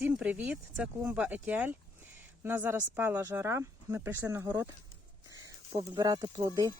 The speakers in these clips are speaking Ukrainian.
Всім привіт! Це клумба Етіель. У нас зараз спала жара. Ми прийшли на город повибирати плоди.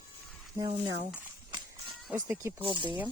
Мяу-мяу. Ось такі плоди.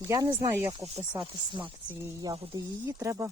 Я не знаю, як описати смак цієї ягоди. Її треба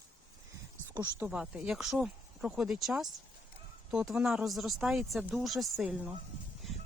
скуштувати. Якщо проходить час, то от вона розростається дуже сильно.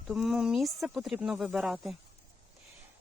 Тому місце потрібно вибирати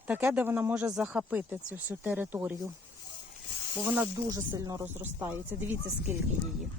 таке, де вона може захопити цю всю територію. Бо вона дуже сильно розростається. Дивіться, скільки її.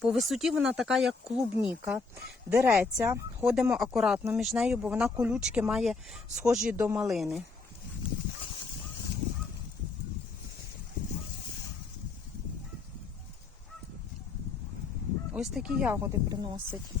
По висоті вона така, як клубніка. Дереться. Ходимо акуратно між нею, бо вона колючки має схожі до малини. Ось такі ягоди приносить.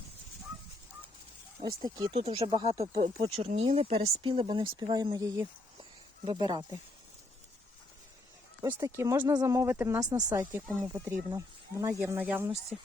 Ось такі. Тут вже багато почорніли, переспіли, бо не встигаємо її вибирати. Ось такі. Можна замовити в нас на сайті, кому потрібно. Вона є в наявності.